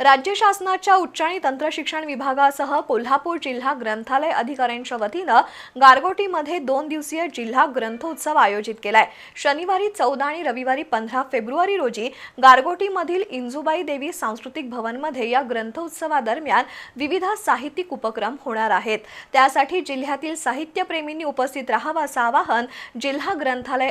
राज्य शासनाच्या उच्च आणि तंत्रशिक्षण विभागासह कोल्हापूर जिल्हा ग्रंथालय अधिकाऱ्यांच्या वतीनं गारगोटीमध्ये दोन दिवसीय जिल्हा ग्रंथोत्सव आयोजित केलाय. शनिवारी चौदा आणि रविवारी पंधरा फेब्रुवारी रोजी गारगोटीमधील इंजुबाई देवी सांस्कृतिक भवनमध्ये या ग्रंथोत्सवादरम्यान विविध साहित्यिक उपक्रम होणार आहेत. त्यासाठी जिल्ह्यातील साहित्यप्रेमींनी उपस्थित राहावं असं आवाहन जिल्हा ग्रंथालय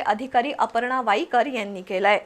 अधिकारी अपर्णा वाईकर यांनी केलंय.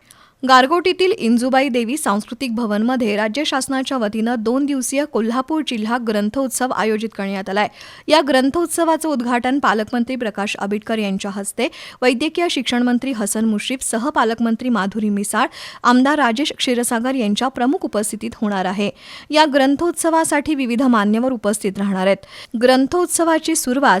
गारगोटीतील इंजुबाई देवी सांस्कृतिक भवनमध्ये राज्य शासनाच्या वतीनं दोन दिवसीय कोल्हापूर जिल्हा ग्रंथोत्सव आयोजित करण्यात आलाय. या ग्रंथोत्सवाचं उद्घाटन पालकमंत्री प्रकाश आबिटकर यांच्या हस्ते वैद्यकीय शिक्षण मंत्री हसन मुश्रीफ सह पालकमंत्री माधुरी मिसाळ आमदार राजेश क्षीरसागर यांच्या प्रमुख उपस्थितीत होणार आहे. या ग्रंथोत्सवासाठी विविध मान्यवर उपस्थित राहणार आहेत. ग्रंथोत्सवाची सुरुवात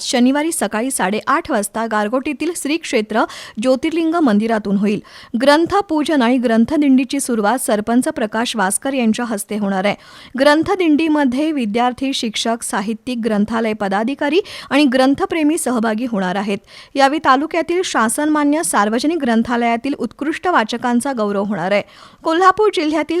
शनिवारी सकाळी साडेआठ वाजता गारगोटीतील श्री क्षेत्र ज्योतिर्लिंग मंदिरातून होईल. ग्रंथपूजन आणि ग्रंथदिंडीची सुरुवात सरपंच प्रकाश वासकर यांच्या हस्ते होणार आहे. ग्रंथदिंडीमध्ये विद्यार्थी शिक्षक साहित्यिक ग्रंथालय पदाधिकारी आणि ग्रंथप्रेमी सहभागी होणार आहेत. यावेळी तालुक्यातील शासनमान्य सार्वजनिक ग्रंथालयातील उत्कृष्ट वाचकांचा गौरव होणार आहे. कोल्हापूर जिल्ह्यातील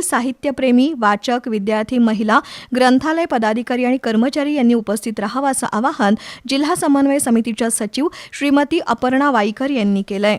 साहित्यप्रेमी वाचक विद्यार्थी महिला ग्रंथालय पदाधिकारी आणि कर्मचारी यांनी उपस्थित राहावं असं आवाहन जिल्हा समन्वय समितीच्या सचिव श्रीमती अपर्णा वाईकर यांनी केलंय.